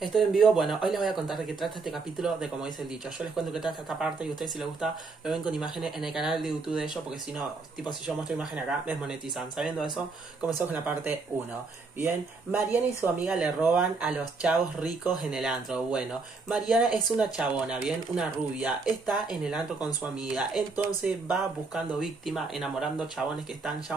Estoy en vivo, bueno, hoy les voy a contar de qué trata este capítulo de como dice el dicho. Yo les cuento qué trata esta parte y ustedes si les gusta lo ven con imágenes en el canal de YouTube de ellos porque si no, tipo si yo muestro imagen acá, me desmonetizan. Sabiendo eso, comenzamos con la parte 1. Bien, Mariana y su amiga le roban a los chavos ricos en el antro. Bueno, Mariana es una chabona, bien, una rubia. Está en el antro con su amiga. Entonces va buscando víctima, enamorando chabones que están ya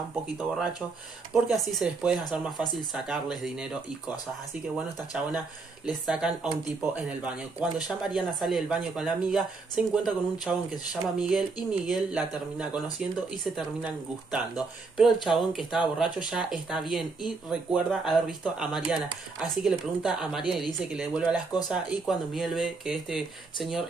un poquito borrachos porque así se les puede hacer más fácil sacarles dinero y cosas. Así que bueno, esta chabona le sacan a un tipo en el baño. Cuando ya Mariana sale del baño con la amiga, se encuentra con un chabón que se llama Miguel y Miguel la termina conociendo y se terminan gustando. Pero el chabón que estaba borracho ya está bien y recuerda haber visto a Mariana. Así que le pregunta a Mariana y le dice que le devuelva las cosas y cuando Miguel ve que este señor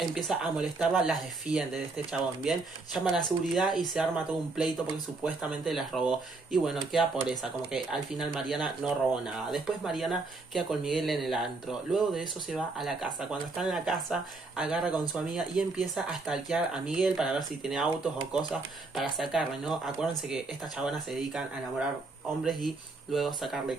empieza a molestarla, las defiende de este chabón. Bien, llama a la seguridad y se arma todo un pleito porque supuestamente las robó. Y bueno, queda por esa, como que al final Mariana no robó nada. Después Mariana queda con Miguel en el antro. Luego de eso se va a la casa. Cuando está en la casa, agarra con su amiga y empieza a stalkear a Miguel para ver si tiene autos o cosas para sacarle, ¿no? Acuérdense que estas chabonas se dedican a enamorar hombres y luego sacarle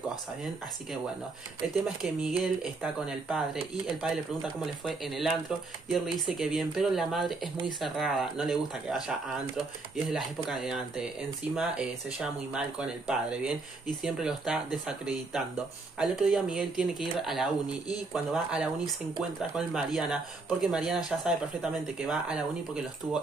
cosas, ¿bien? Así que bueno, el tema es que Miguel está con el padre y el padre le pregunta cómo le fue en el antro y él le dice que bien, pero la madre es muy cerrada, no le gusta que vaya a antro y es de las épocas de antes. Encima eh, se lleva muy mal con el padre, ¿bien? Y siempre lo está desacreditando. Al otro día Miguel tiene que ir a la uni y cuando va a la uni se encuentra con Mariana porque Mariana ya sabe perfectamente que va a la uni porque lo estuvo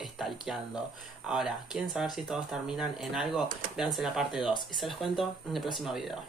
stalkeando. Ahora, ¿quieren saber si todos terminan en algo? Véanse la parte 2 y se los cuento en el próximo video.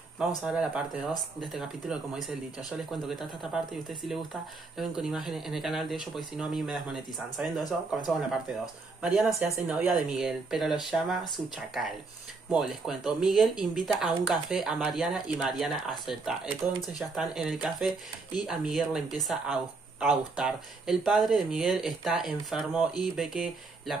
Vamos a a la parte 2 de este capítulo, como dice el dicho. Yo les cuento que trata esta parte y a ustedes si les gusta, lo ven con imágenes en el canal de ellos, porque si no a mí me desmonetizan. Sabiendo eso, comenzamos la parte 2. Mariana se hace novia de Miguel, pero lo llama su chacal. Bueno, les cuento. Miguel invita a un café a Mariana y Mariana acepta. Entonces ya están en el café y a Miguel le empieza a buscar a gustar. El padre de Miguel está enfermo y ve que la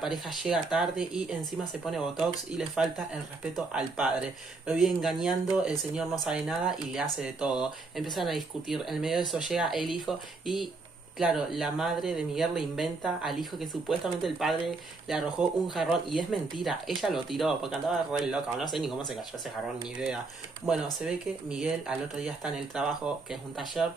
pareja llega tarde y encima se pone botox y le falta el respeto al padre. Lo viene engañando, el señor no sabe nada y le hace de todo. Empiezan a discutir. En medio de eso llega el hijo y Claro, la madre de Miguel le inventa al hijo que supuestamente el padre le arrojó un jarrón y es mentira, ella lo tiró porque andaba re loca, no sé ni cómo se cayó ese jarrón, ni idea. Bueno, se ve que Miguel al otro día está en el trabajo, que es un taller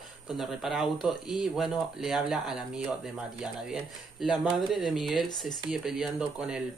donde repara auto y bueno, le habla al amigo de Mariana, ¿bien? La madre de Miguel se sigue peleando con el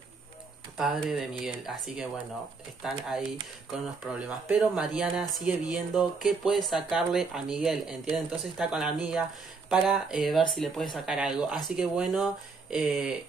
padre de Miguel. Así que bueno, están ahí con unos problemas. Pero Mariana sigue viendo qué puede sacarle a Miguel, ¿entiende? Entonces está con la amiga para eh, ver si le puede sacar algo. Así que bueno, eh,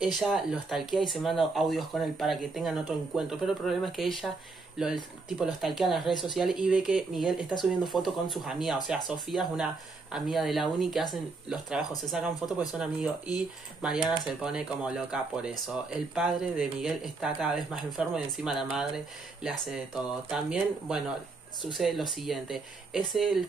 ella lo stalkea y se manda audios con él para que tengan otro encuentro. Pero el problema es que ella, lo, el tipo lo stalkea en las redes sociales y ve que Miguel está subiendo fotos con sus amigas. O sea, Sofía es una amiga de la uni que hacen los trabajos, se sacan fotos porque son amigos y Mariana se pone como loca por eso. El padre de Miguel está cada vez más enfermo y encima la madre le hace de todo. También, bueno, sucede lo siguiente. Es el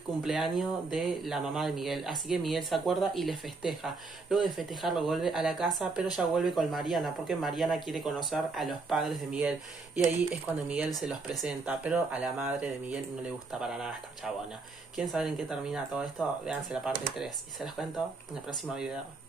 cumpleaños de la mamá de Miguel, así que Miguel se acuerda y le festeja. Luego de festejarlo vuelve a la casa, pero ya vuelve con Mariana, porque Mariana quiere conocer a los padres de Miguel. Y ahí es cuando Miguel se los presenta, pero a la madre de Miguel no le gusta para nada esta chabona. ¿Quieren saber en qué termina todo esto? Véanse la parte 3 y se los cuento en el próximo video.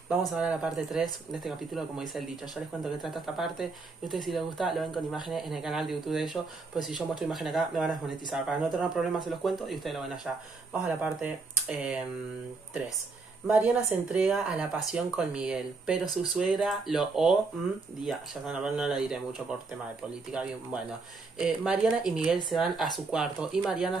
Vamos a ver a la parte 3 de este capítulo, como dice el dicho. Yo les cuento que trata esta parte y ustedes si les gusta lo ven con imágenes en el canal de YouTube de ellos, pues si yo muestro imagen acá me van a desmonetizar. Para no tener problemas se los cuento y ustedes lo ven allá. Vamos a la parte 3. Mariana se entrega a la pasión con Miguel, pero su suegra lo o mm, ya, ya no, no lo diré mucho por tema de política, bien, bueno. Eh, Mariana y Miguel se van a su cuarto y Mariana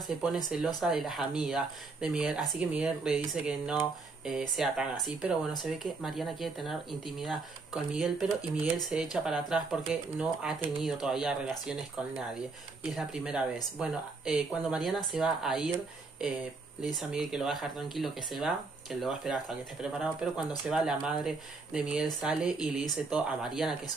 se pone celosa de las amigas de Miguel, así que Miguel le dice que no eh, sea tan así. Pero bueno, se ve que Mariana quiere tener intimidad con Miguel, pero y Miguel se echa para atrás porque no ha tenido todavía relaciones con nadie. Y es la primera vez. Bueno, eh, cuando Mariana se va a ir, eh, le dice a Miguel que lo va a dejar tranquilo, que se va, que lo va a esperar hasta que esté preparado, pero cuando se va la madre de Miguel sale y le dice todo a Mariana que es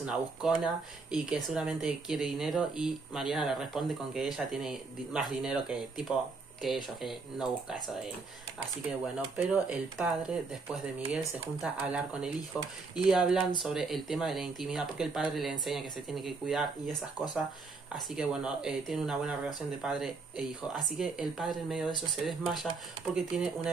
una buscona y que seguramente quiere dinero y Mariana le responde con que ella tiene más dinero que tipo que ellos, que no busca eso de él. Así que bueno, pero el padre, después de Miguel, se junta a hablar con el hijo y hablan sobre el tema de la intimidad, porque el padre le enseña que se tiene que cuidar y esas cosas. Así que bueno, eh, tiene una buena relación de padre e hijo. Así que el padre en medio de eso se desmaya porque tiene una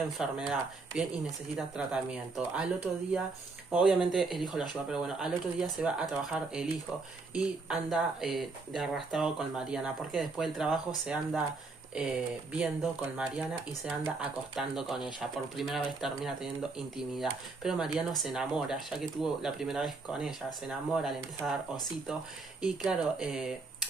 enfermedad, bien, y necesita tratamiento. Al otro día, obviamente el hijo lo ayuda, pero bueno, al otro día se va a trabajar el hijo y anda eh, de arrastrado con Mariana, porque después del trabajo se anda eh, viendo con Mariana y se anda acostando con ella. Por primera vez termina teniendo intimidad. Pero Mariano se enamora, ya que tuvo la primera vez con ella. Se enamora, le empieza a dar osito. Y claro, eh,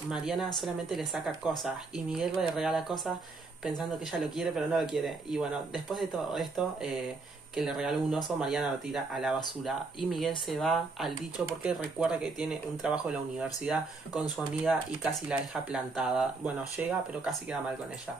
Mariana solamente le saca cosas y Miguel le regala cosas pensando que ella lo quiere, pero no lo quiere. Y bueno, después de todo esto, eh, que le regaló un oso, Mariana lo tira a la basura y Miguel se va al dicho porque recuerda que tiene un trabajo en la universidad con su amiga y casi la deja plantada. Bueno, llega, pero casi queda mal con ella.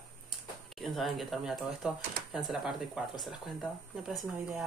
¿Quieren saber en qué termina todo esto? Fíjense la parte 4, se las cuento en el próximo video.